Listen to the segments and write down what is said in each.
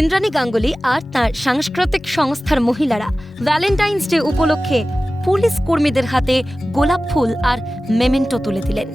ইন্দ্রাণী গাঙ্গুলি আর তার সাংস্কৃতিক সংস্থার মহিলারা ভ্যালেন্টাইন্স ডে উপলক্ষে পুলিশ কর্মীদের হাতে গোলাপ ফুল আর মেমেন্টো তুলে দিলেন।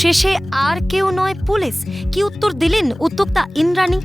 শেষে আর কেউ নয় পুলিশ কি উত্তর দিলেন উদ্যোক্তা ইন্দ্রাণী?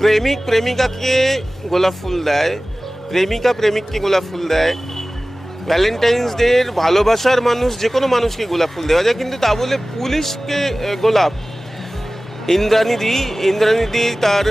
প্রেমিক, প্রেমিকাকে গোলাপ ফুল দেয়, প্রেমিকা, প্রেমিককে গোলাপ ফুল দেয়। ভ্যালেন্টাইন্স ডের ভালোবাসার মানুষ যে কোনো মানুষকে গোলাপ ফুল দেওয়া যায়, কিন্তু তা বলে পুলিশকে গোলাপ ইন্দ্রাণীদি ইন্দ্রাণীদি তার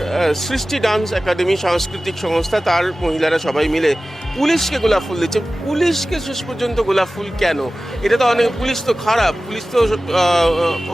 সৃষ্টি ডান্স একাডেমি সাংস্কৃতিক সংস্থা, তার মহিলারা সবাই মিলে পুলিশকে গোলাপ ফুল দিচ্ছে। পুলিশকে শেষ পর্যন্ত গোলাপ ফুল কেন? এটা তো অনেক, পুলিশ তো খারাপ, পুলিশ তো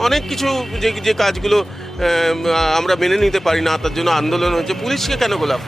অনেক কিছু যে যে কাজগুলো আমরা মেনে নিতে পারি না, তার জন্য আন্দোলন হচ্ছে। পুলিশকে কেন গোলাপ?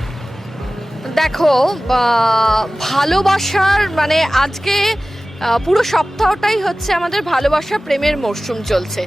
দেখো ভালোবাসার মানে আজকে পুরো সপ্তাহটাই হচ্ছে আমাদের ভালোবাসা প্রেমের মরশুম চলছে।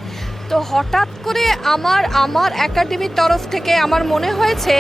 তো হঠাৎ করে আমার আমার একাডেমির তরফ থেকে আমার মনে হয়েছে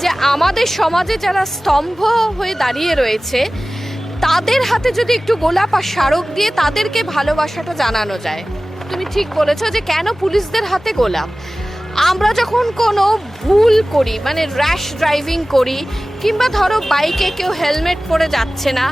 যে আমাদের সমাজে যারা স্তম্ভ হয়ে দাঁড়িয়ে রয়েছে, তাদের হাতে যদি একটু গোলাপ আর স্মারক দিয়ে তাদেরকে ভালোবাসাটা জানানো যায়। তুমি ঠিক বলেছ যে কেন পুলিশদের হাতে গোলাপ? আমরা যখন কোনো ভুল করি মানে র্যাশ ড্রাইভিং করি, কিংবা ধরো বাইকে কেউ হেলমেট পরে যাচ্ছে না,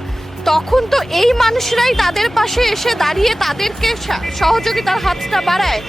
তখন তো এই মানুষরাই তাদের পাশে এসে দাঁড়িয়ে তাদেরকে সহযোগিতার হাতটা বাড়ায়।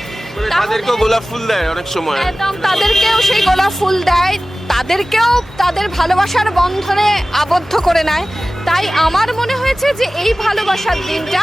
তাদেরকেও গোলাপ ফুল দেয় অনেক সময়। একদম তাদেরকেও সেই গোলাপ ফুল দেয়। তাদেরকেও তাদের ভালোবাসার বন্ধনে আবদ্ধ করে নেয়। তাই আমার মনে হয়েছে যে এই ভালোবাসার দিনটা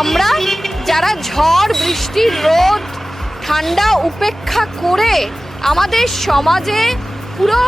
আমরা যারা ঝড় বৃষ্টি রোদ ঠান্ডা উপেক্ষা করে আমাদের সমাজে পুরো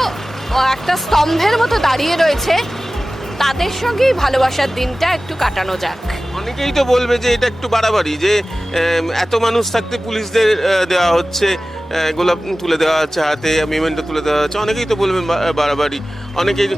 একটা স্তম্ভের মতো দাঁড়িয়ে রয়েছে তাদের সঙ্গেই ভালোবাসার দিনটা একটু কাটানো যাক। অনেকেই তো বলবে যে এটা একটু বাড়াবাড়ি, যে এত মানুষ থাকতে পুলিশদের দেওয়া হচ্ছে গোলাপ তুলে দেওয়া হচ্ছে হাতে, মেমেন্টো তুলে দেওয়া হচ্ছে, অনেকেই তো বলবেন বাড়াবাড়ি, অনেকেই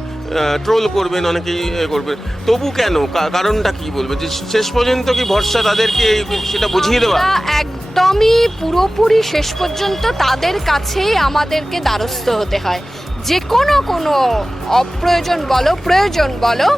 ট্রোল করবেন, অনেকেই করবেন। তবু কেন? কারণটা কি বলবে যে, শেষ পর্যন্ত কি ভরসা তাদেরকে সেটা বুঝিয়ে দেওয়া? একদমই পুরোপুরি শেষ পর্যন্ত তাদের কাছেই আমাদেরকে দ্বারস্থ হতে হয়। যে কোনো কোনো অপ্রয়োজন বলো, প্রয়োজন বলো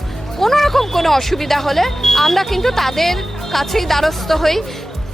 কোনো রকম কোনো অসুবিধা হলে আমরা কিন্তু তাদের কাছেই দ্বারস্থ হই।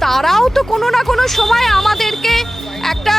তারাও তো কোনো না কোনো সময় আমাদেরকে একটা,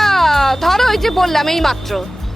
ধরো ওই যে বললাম এই মাত্র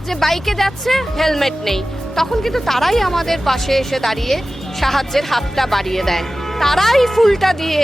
যে বাইকে যাচ্ছে, হেলমেট নেই। তখন কিন্তু তারাই আমাদের পাশে এসে দাঁড়িয়ে সাহায্যের হাতটা বাড়িয়ে দেয়। তারাই ফুলটা দিয়ে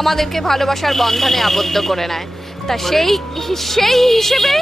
আমাদেরকে ভালোবাসার বন্ধনে আবদ্ধ করে নেয়। তা সেই সেই হিসেবে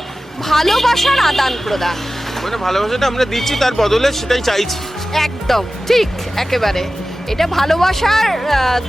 ভালোবাসার আদান প্রদান। মানে ভালোবাসাটা আমরা দিচ্ছি, তার বদলে সেটাই চাইছি। একদম, ঠিক, একেবারে। এটা ভালোবাসার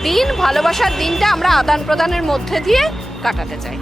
দিন, ভালোবাসার দিনটা আমরা আদান প্রদানের মধ্যে দিয়ে কাটাতে চাই।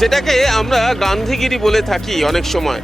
যেটাকে আমরা গান্ধীগিরি বলে থাকি অনেক সময়।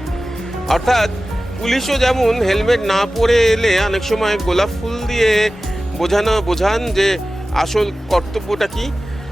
অর্থাৎ পুলিশও যেমন হেলমেট না পরে এলে অনেক সময় গোলাপ ফুল দিয়ে বোঝানো, বোঝান যে আসল কর্তব্যটা কি,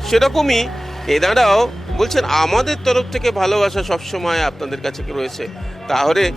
সেরকমই এনারাও বলছেন আমাদের তরফ থেকে ভালোবাসা সবসময় আপনাদের কাছে রয়েছে? তাহলে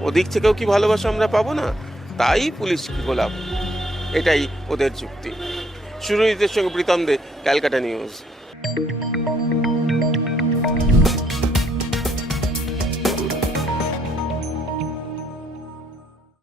ওদিক থেকেও কি ভালোবাসা আমরা পাবো না? তাই পুলিশ গোলাপ? এটাই ওদের যুক্তি। সুরজিতের সঙ্গে প্রীতম দে, ক্যালকাটা নিউজ।